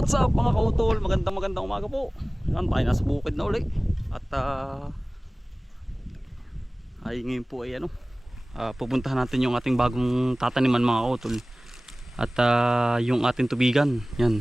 What's up mga kautol? Magandang magandang umaga po. Yan, tayo nasa bukid na uli. At ah ay ngayon po ay ano, ah, pupuntahan natin yung ating bagong tataniman mga kautol. At ah, yung ating tubigan. Yan.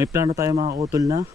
May plano tayo mga kautol na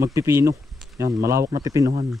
magpipino. Yan, malawak na pipinuhan.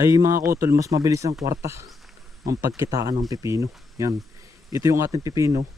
Ay mga kautol, mas mabilis ang kwarta ang pagkitaan ng pipino. Yan. Ito yung ating pipino.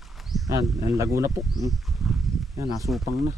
Yan, yan Laguna po. Yan, nasupang na.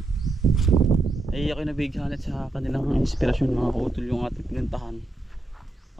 Ay ako nabighanet sa kanilang inspirasyon mga kautol yung ating pinuntahan.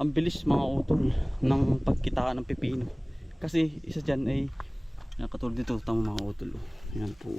Ang bilis mga utol ng pagkitaan ng pipino. Kasi isa dyan ay yan, katulad dito tama mga utol. Yan po.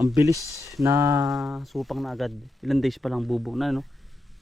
Ang bilis na supang na agad. Ilan days pa lang bubong na no.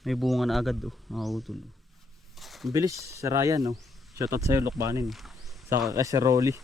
May bunga na agad oh, mga utol. Ang bilis sa Ryan no. Shoutout sa'yo Lokbanin. Sa kay Rolly.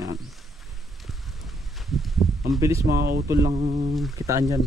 Yan. Ang bilis mga utol ng kitaan dyan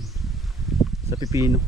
sa pipino.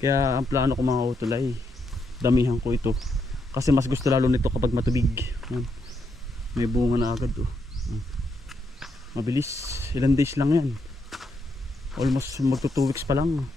Kaya ang plano ko mga utol ay damihan ko ito. Kasi mas gusto lalo nito kapag matubig. May bunga na agad oh. Mabilis. Ilan days lang yan. Almost magto 2 weeks pa lang.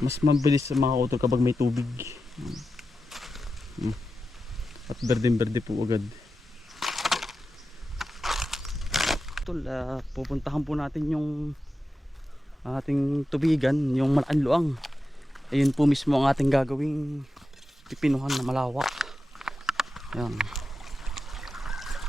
Mas mabilis mga kapag may tubig. Yan. Mm. At berdeng-berde po agad. Tol, ah, pupuntahan po natin yung ating tubigan, yung malanluang. Ayun po mismo ang ating gagawing pipinuhan na malawak. Yan.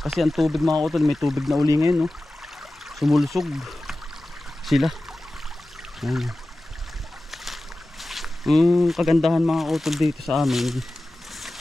Kasi ang tubig mga utol, may tubig na uli ngayon, no? Sumulusog sila. Yan. Ang kagandahan mga utol dito sa amin,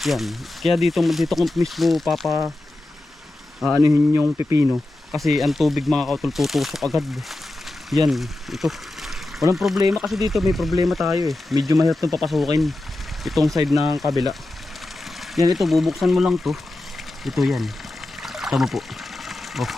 yan. Kaya dito dito ko mismo papa aanuhin yung pipino kasi ang tubig mga kautol tutusok agad. Yan, ito. Walang problema kasi dito may problema tayo eh. Medyo mahirap itong papasukin itong side ng kabila. Yan ito, bubuksan mo lang to. Ito yan. Tama po. Oh.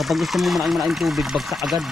Kapag gusto mo malaking malaking tubig, bagsak agad.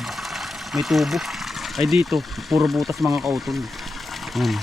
May tubo. Ay dito, puro butas mga kautol. Yan.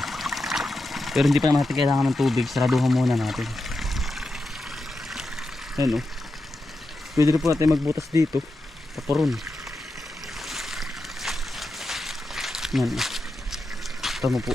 Pero hindi pa naman natin kailangan ng tubig. Saraduhan muna natin. Yan oh. Pwede rin po natin magbutas dito. Papuron. Yan. oh. Tama po.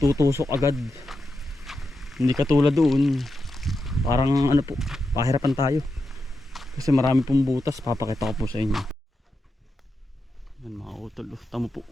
Tutusok agad. Hindi katulad doon. Parang ano po, pahirapan tayo. Kasi marami pong butas. Papakita ko po sa inyo. Yan mga utol. oh. Tama po.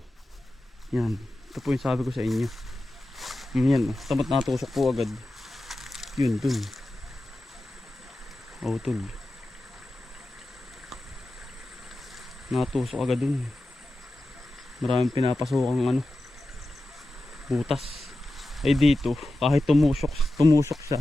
Yan. Ito po yung sabi ko sa inyo. Yan. oh. Tamat natusok po agad. Yun dun. Utol. Natusok agad dun. Maraming pinapasok ang ano. Butas. Ay dito, kahit tumusok, tumusok siya.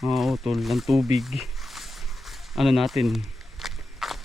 Mga utol, ng tubig. Ano natin.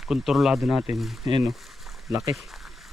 Kontrolado natin. Ayan o. Laki.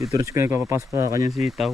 Dito rin siya nagpapapasok sa kanyang sitaw.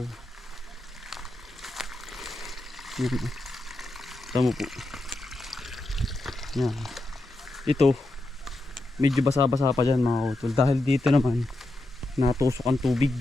Yan. o. Tamo po. Yan. Ito, medyo basa-basa pa dyan mga utol. Dahil dito naman, natusok ang tubig.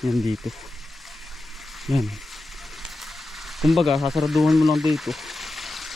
Yan dito. Yan. Kumbaga, sasaraduhan mo lang dito.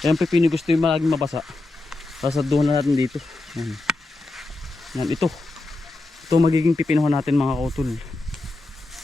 Kaya ang pipino gusto yung malaging mabasa. Sasaraduhan na natin dito. Yan. Yan, ito. Ito magiging pipinuhan natin mga kautol.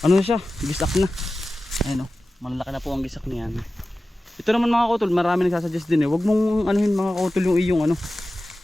Ano na siya? Gisak na. Ayan o. Malalaki na po ang gisak niyan. Ito naman mga kautol, marami nagsasuggest din eh. Huwag mong anuhin mga kautol yung iyong ano,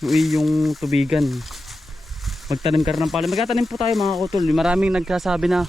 yung iyong tubigan. Magtanim ka rin ng palay. Magtatanim po tayo mga kautol. Maraming nagkasabi na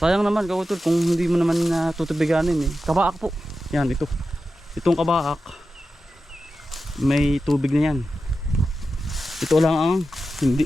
sayang naman kautol kung hindi mo naman na tutubiganin eh. Kabaak po. Yan ito. Itong kabaak may tubig na yan. Ito lang ang hindi.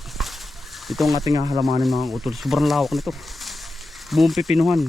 Ito ang ating halamanin mga kautol. Sobrang lawak nito. Buong pipinuhan.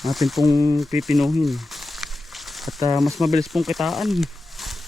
Natin pong pipinuhin. At ah, mas mabilis pong kitaan.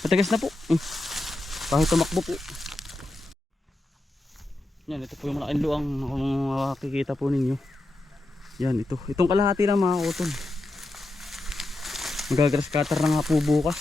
Matagas na po. Mm. Kahit tumakbo po. Yan, ito po yung malaking luang kung makikita po ninyo. Yan, ito. Itong kalahati lang mga utol. Magagrass cutter na nga po bukas.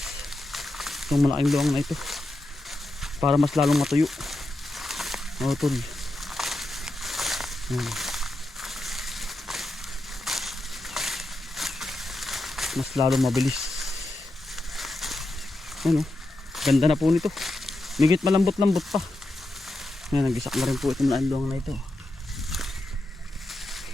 Itong malaking luang na ito. Para mas lalong matuyo. Mga. Yan. Mas lalong mabilis. Ano? Ganda na po nito. Migit malambot-lambot pa. Ngayon, nagisak na rin po itong laanluang na ito.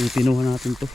Pinuha natin to.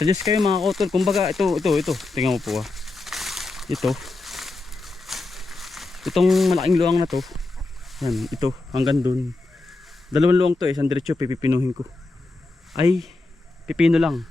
Suggest kayo mga kotol. Kumbaga, ito, ito, ito. Tingnan mo po ah. Ito. Itong malaking luwang na to. Yan, ito. Hanggang dun. Dalawang luwang to eh. Isang diretso, pipipinuhin ko. Ay, pipino lang.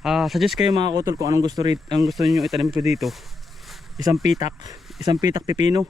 Ah, suggest kayo mga kotol kung anong gusto rin, ang gusto niyo itanim ko dito. Isang pitak, isang pitak pipino.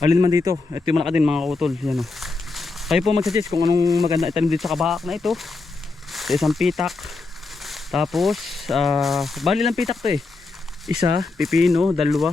Alin man dito. Ito yung malaki din mga kotol. Yan oh. Kayo po mag-suggest kung anong maganda itanim dito sa kabahak na ito. Sa isang pitak. Tapos, ah, bali lang pitak to eh. Isa, pipino, dalawa,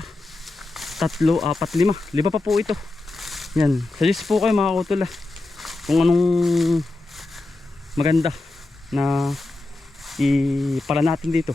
tatlo, apat, lima. Lima pa po ito. Yan. Suggest po kayo mga kotol ah. Kung anong maganda na ipala natin dito.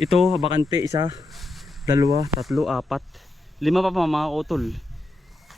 Ito, bakante, isa, dalawa, tatlo, apat, lima pa pa mga kotol.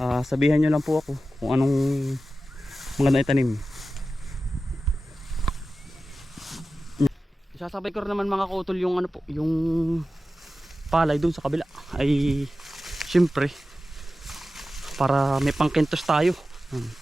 Ah, sabihan nyo lang po ako kung anong maganda itanim. Sasabay ko naman mga kotol yung ano po, yung palay dun sa kabila. Ay, syempre, para may pangkentos tayo. Hmm.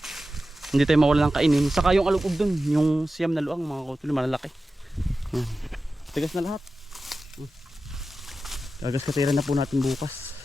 Hindi tayo mawala ng kainin. Saka yung alupog dun, yung siyam na luang mga kotol, malalaki. Hmm. Tigas na lahat. Hmm. Gagas katira na po natin bukas.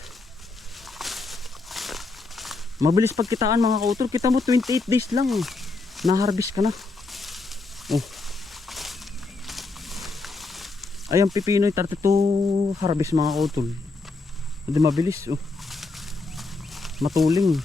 Mabilis pagkitaan mga kautol. Kita mo 28 days lang. Na-harvest ka na. Oh. Ay, ang pipino ay 32 harvest mga kautol. Hindi mabilis. Oh. Matuling.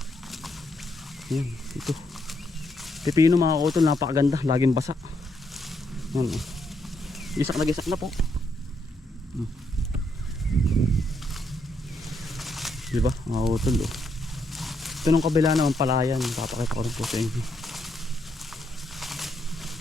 Yan, ito. Pipino mga kautol, napakaganda. Laging basak. Yan, oh. Isak na isak na po. Hmm. Diba? Mga kautol, oh. Ito nung kabila naman palayan. Papakita ko rin po sa inyo.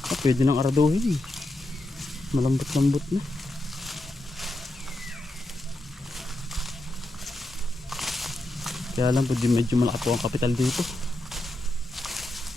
Ah, pwede nang araduhin. Malambot-lambot na. Kaya lang po medyo malaki po ang kapital dito.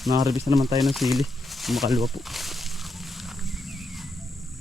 Nakarebis na naman tayo ng sili. Makalwa po.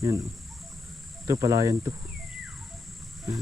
Yan oh. Ito palayan to.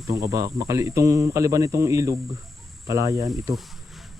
Itong kabaak. Makali, itong makaliban itong ilog. Palayan ito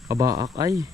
kabaak ay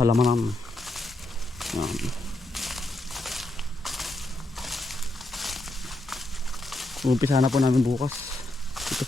halamanan yan umpisa na po namin bukas ito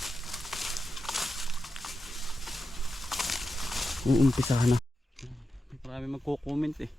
uumpisa na marami magko-comment eh.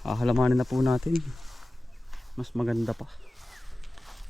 Hahalamanin na po natin. Mas maganda pa.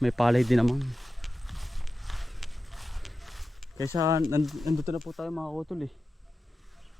May palay din naman. Kaysa nand- nandito na po tayo mga kutol eh.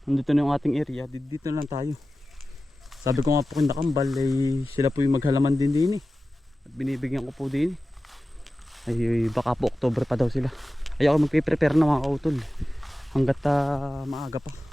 Nandito na yung ating area. Dito, na lang tayo. Sabi ko nga po kung nakambal ay sila po yung maghalaman din din eh. At binibigyan ko po din. Ay baka po October pa daw sila. Ay ako magpe-prepare na mga kautol hanggat ah, maaga pa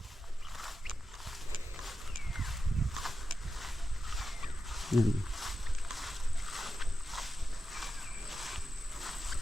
yan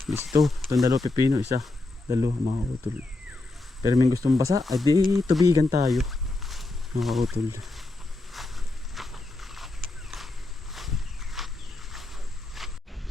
Listo, itong dalawa pipino, isa, dalawa mga kautol pero may gustong basa, ay di tubigan tayo. Mga utol.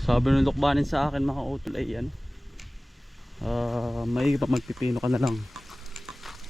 Sabi ng lukbanin sa akin mga utol ay ano. ah may magpipino ka na lang.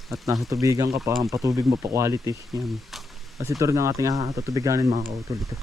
At nasa tubigan ka pa, ang patubig mo pa quality. Yan. Kasi ito rin ang ating tutubiganin mga kautol ito.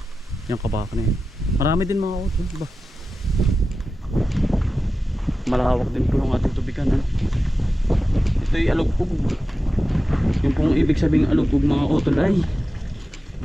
Yung kabaka na yan. Marami din mga kautol. Diba? Malawak din po yung ating tubigan. Ano? ito'y alugpog yung pong ibig sabing alugpog mga utol ay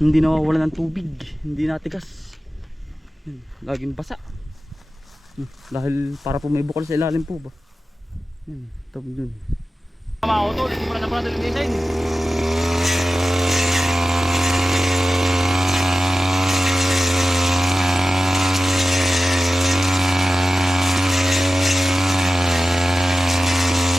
hindi nawawala ng tubig hindi natigas Yun, laging basa Hmm, dahil para po may bukal sa ilalim po ba yun tawag dun mga utol ito pala na pala design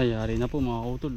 Ay, yari na po mga kautol.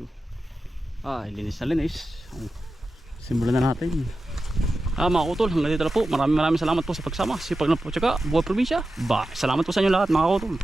Ah, linis na linis. Simulan na natin. Ah, mga kautol, hanggang dito na po. Maraming maraming salamat po sa pagsama. Sipag na po tsaka buhay probinsya. Bye. Salamat po sa inyo lahat mga kautol.